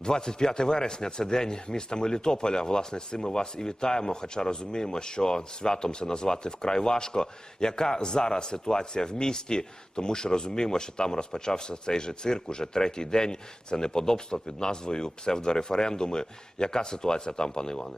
25 вересня це день міста Мелітополя. Власне, з цим ми вас і вітаємо. Хоча розуміємо, що святом це назвати вкрай важко. Яка зараз ситуація в місті? Тому що розуміємо, що там розпочався цей же цирк, уже третій день. Це неподобство під назвою псевдореферендуми. Яка ситуація там, пане Іване?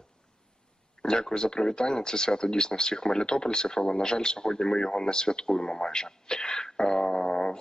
Дякую за привітання. Це свято дійсно всіх мелітопольців, але на жаль, сьогодні ми його не святкуємо майже.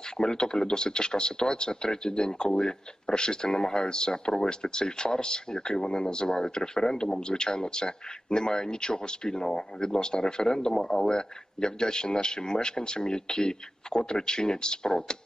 В Мелітополі досить тяжка ситуація. Третій день, коли рашисти намагаються провести цей фарс, який вони називають референдумом. Звичайно, це не має нічого спільного відносно референдуму, але я вдячний нашим мешканцям, які вкотре чинять спротив.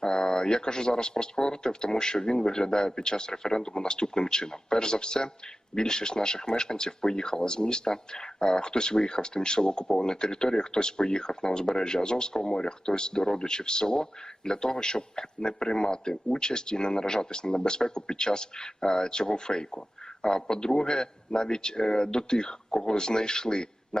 Е, Я кажу зараз про спротив, тому що він виглядає під час референдуму наступним чином. Перш за все, більшість наших мешканців поїхала з міста. Е, Хтось виїхав з тимчасово окупованої території, хтось поїхав на узбережжя Азовського моря, хтось до родичів в село для того, щоб не приймати участь і не наражатись на небезпеку під час е, цього фейку. А по-друге, навіть до тих, кого знайшли на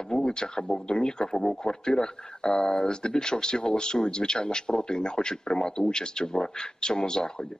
вулицях або в домівках, або в квартирах, здебільшого всі голосують звичайно ж проти і не хочуть приймати участь в цьому заході.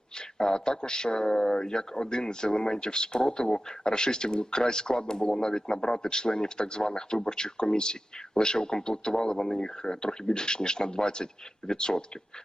Також е, як один з елементів спротиву рашистів край складно було навіть набрати членів так званих виборчих комісій. Лише укомплектували вони їх е, трохи більш ніж на 20%.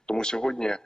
Тому сьогодні е,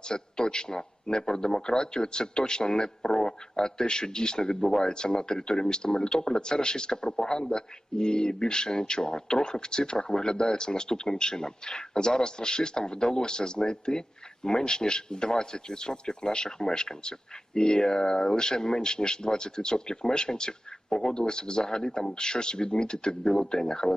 це точно не про демократію, це точно не про е, те, що дійсно відбувається на території міста Мелітополя. Це рашистська пропаганда і більше нічого. Трохи в цифрах виглядає це наступним чином. Зараз рашистам вдалося знайти менш ніж 20% наших мешканців, і е, лише менш ніж 20% мешканців погодилися взагалі там щось відмітити в бюлетенях. Але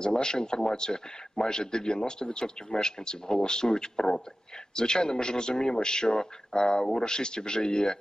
за нашою інформацією, майже 90% мешканців голосують проти. Звичайно, ми ж розуміємо, що е, у рашистів вже є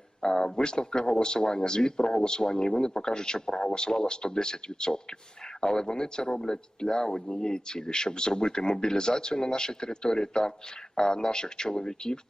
висновки голосування, звіт про голосування, і вони покажуть, що проголосувало 110%. Але вони це роблять для однієї цілі, щоб зробити мобілізацію на нашій території та наших чоловіків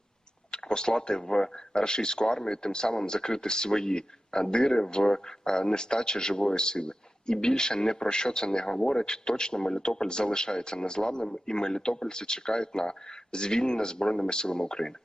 послати в рашистську армію, тим самим закрити свої дири в нестачі живої сили. І більше не про що це не говорить. Точно Мелітополь залишається незламним, і мелітопольці чекають на звільнення збройними силами України.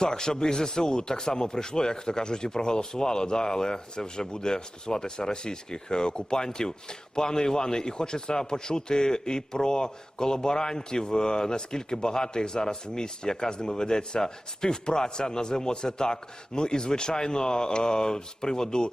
Так, щоб і ЗСУ так само прийшло, як то кажуть, і проголосувало, да, але це вже буде стосуватися російських е, окупантів. Пане Іване, і хочеться почути і про колаборантів, е, наскільки багато їх зараз в місті, яка з ними ведеться співпраця, назвемо це так. Ну і звичайно, е, з приводу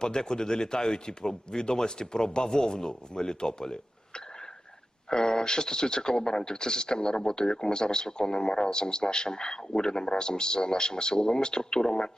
подекуди долітають і про відомості про бавовну в Мелітополі. Е, Що стосується колаборантів, це системна робота, яку ми зараз виконуємо разом з нашим урядом, разом з нашими силовими структурами.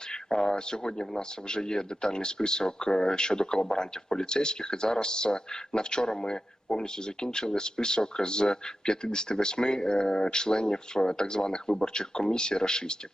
Сьогодні в нас вже є детальний список е, щодо колаборантів поліцейських, і зараз е, на вчора ми повністю закінчили список з 58 е, членів так званих виборчих комісій рашистів.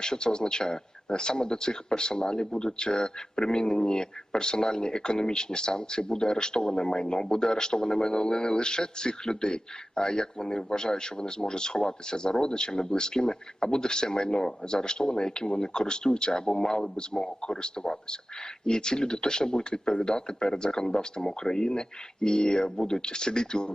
Що це означає? Е, Саме до цих персоналів будуть е, примінені персональні економічні санкції, буде арештоване майно, буде арештоване майно не лише цих людей, а як вони вважають, що вони зможуть сховатися за родичами, близькими, а буде все майно заарештоване, яким вони користуються або мали би змогу користуватися. І ці люди точно будуть відповідати перед законодавством України і будуть сидіти у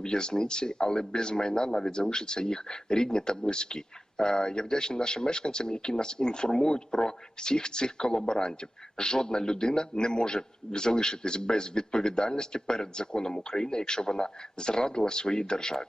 в'язниці, але без майна навіть залишаться їх рідні та близькі. Е, Я вдячний нашим мешканцям, які нас інформують про всіх цих колаборантів. Жодна людина не може залишитись без відповідальності перед законом України, якщо вона зрадила своїй державі.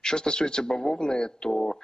Що стосується бавовни, то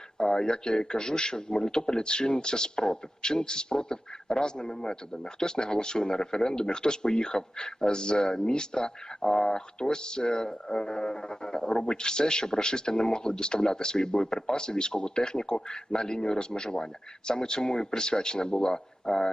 як я і кажу, що в Мелітополі чиниться спротив. Чиниться спротив різними методами. Хтось не голосує на референдумі, хтось поїхав е, з міста, а хтось е, е, робить все, щоб рашисти не могли доставляти свої боєприпаси, військову техніку на лінію розмежування. Саме цьому і присвячена була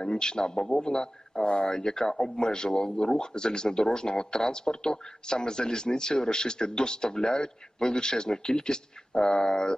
нічна бавовна. Яка обмежила рух залізнодорожного транспорту саме залізницею рашисти доставляють величезну кількість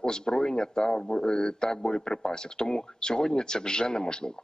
озброєння та е, та боєприпасів. Тому сьогодні це вже неможливо.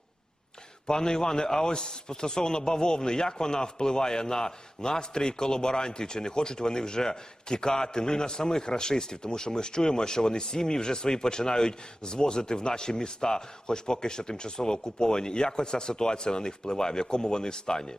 Пане Іване, а ось стосовно бавовни, як вона впливає на настрій колаборантів? Чи не хочуть вони вже тікати? Ну і на самих расистів, тому що ми чуємо, що вони сім'ї вже свої починають звозити в наші міста, хоч поки що тимчасово окуповані. Як оця ситуація на них впливає? В якому вони стані?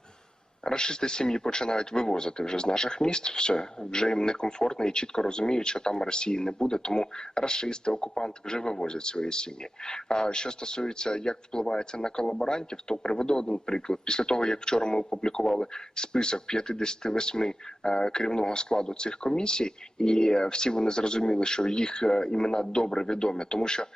Рашисти сім'ї починають вивозити вже з наших міст. Все вже їм некомфортно і чітко розуміють, що там Росії не буде. Тому рашисти, окупанти вже вивозять свої сім'ї. А що стосується, як впливає це на колаборантів, то приведу один приклад. Після того як вчора ми опублікували список 58 е, керівного складу цих комісій, і всі вони зрозуміли, що їх е, імена добре відомі, тому що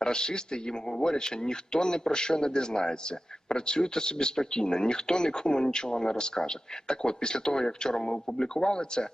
рашисти їм говорять, що ніхто ні про що не дізнається. Працюйте собі спокійно, ніхто нікому нічого не розкаже. Так, от після того як вчора ми опублікували це,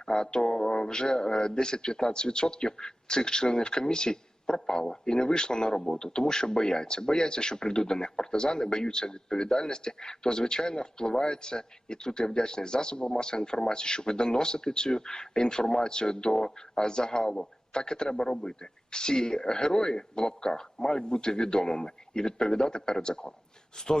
то е, вже е, 10-15% цих членів комісій пропало і не вийшло на роботу, тому що бояться. Бояться, що прийдуть до них партизани, боються відповідальності. То звичайно впливається, і тут я вдячний засобам масової інформації, що ви доносите цю інформацію до загалу. Так і треба робити. Всі герої в лапках мають бути відомими і відповідати перед законом. Сто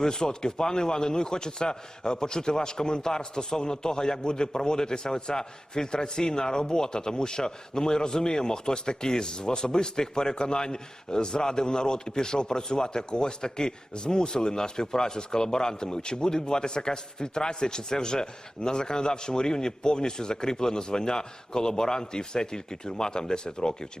відсотків, пане Іване. Ну і хочеться е, почути ваш коментар стосовно того, як буде проводитися оця фільтраційна робота, тому що ну ми розуміємо, хтось такий з особистих переконань е, зрадив народ і пішов працювати. Когось таки змусили на співпрацю з колаборантами. Чи буде відбуватися якась фільтрація, чи це вже на законодавчому рівні повністю закріплено звання колаборант і все тільки тюрма там 10 років чи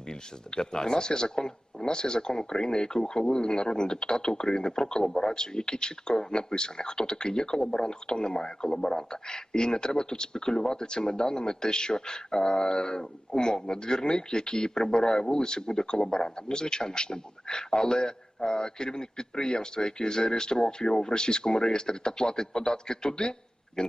більше У нас є закон. В нас є закон України, який ухвалили народні депутати України про колаборацію, який чітко написаний, хто такий є колаборант, хто не має колаборанта. І не треба тут спекулювати цими даними, те, що е, умовно двірник, який прибирає вулиці, буде колаборантом. Ну звичайно ж не буде. Але е, керівник підприємства, який зареєстрував його в російському реєстрі та платить податки туди. Він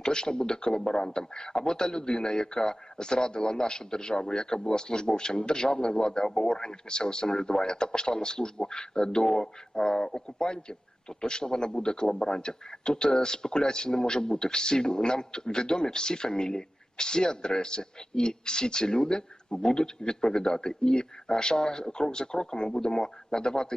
точно буде колаборантом, або та людина, яка зрадила нашу державу, яка була службовцем державної влади або органів місцевого самоврядування, та пішла на службу е, до е, окупантів, то точно вона буде колаборантів. Тут е, спекуляцій не може бути. Всі нам відомі всі фамілії, всі адреси, і всі ці люди будуть відповідати. І е, шаг крок за кроком ми будемо надавати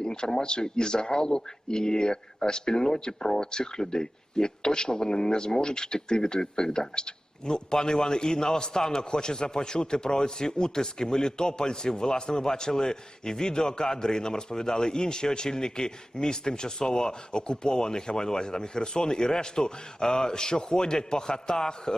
інформацію і загалу, і е, спільноті про цих людей. І точно вони не зможуть втекти від відповідальності. Ну, пане Іване, і наостанок хочеться почути про ці утиски мелітопольців. Власне, ми бачили і відеокадри, і нам розповідали інші очільники міст тимчасово окупованих, я маю на увазі там і Херсон, і решту, е, що ходять по хатах е,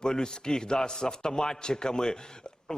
по людських, да, з автоматчиками.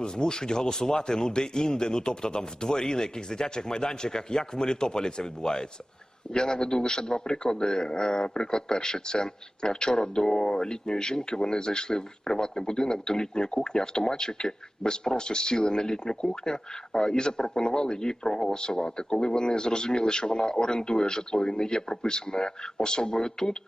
Змушують голосувати ну де інде, ну тобто там в дворі, на якихось дитячих майданчиках. Як в Мелітополі це відбувається? Я наведу лише два приклади. Е, Приклад перший це е, вчора до літньої жінки. Вони зайшли в приватний будинок до літньої кухні. Автоматчики без спросу сіли на літню кухню е, і запропонували їй проголосувати. Коли вони зрозуміли, що вона орендує житло і не є прописаною особою тут.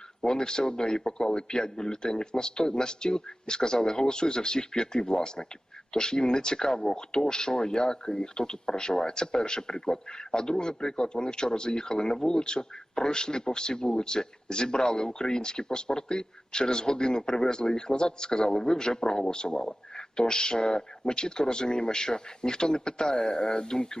Вони все одно їй поклали п'ять бюлетенів на сто на стіл і сказали: голосуй за всіх п'яти власників. Тож їм не цікаво, хто що, як і хто тут проживає. Це перший приклад. А другий приклад: вони вчора заїхали на вулицю, пройшли по всій вулиці, зібрали українські паспорти. Через годину привезли їх назад. і Сказали, ви вже проголосували. Тож е, ми чітко розуміємо, що ніхто не питає е, думки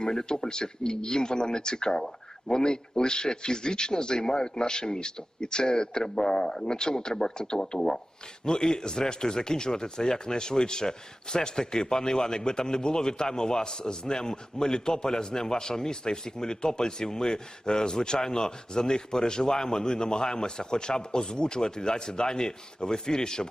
мелітопольців, і їм вона не цікава. Вони лише фізично займають наше місто, і це треба на цьому треба акцентувати увагу. Ну і зрештою закінчувати це якнайшвидше. Все ж таки, пане Іване, якби там не було, вітаємо вас з днем Мелітополя, з днем вашого міста і всіх мелітопольців. Ми е, звичайно за них переживаємо. Ну і намагаємося, хоча б озвучувати да, ці дані в ефірі, щоб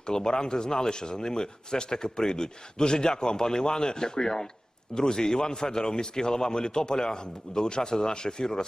колаборанти знали, що за ними все ж таки прийдуть. Дуже дякую вам, пане Іване. Дякую вам. Друзі, Іван Федоров, міський голова Мелітополя, долучався до нашого ефіру.